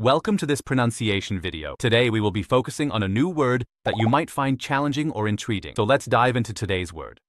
Welcome to this pronunciation video. Today we will be focusing on a new word that you might find challenging or intriguing. So let's dive into today's word,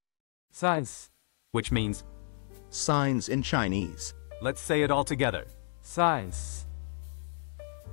signs, which means, signs in Chinese. let's say it all together. signs,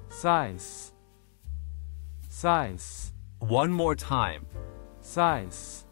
signs, signs, One more time. signs,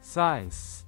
signs,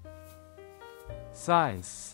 signs.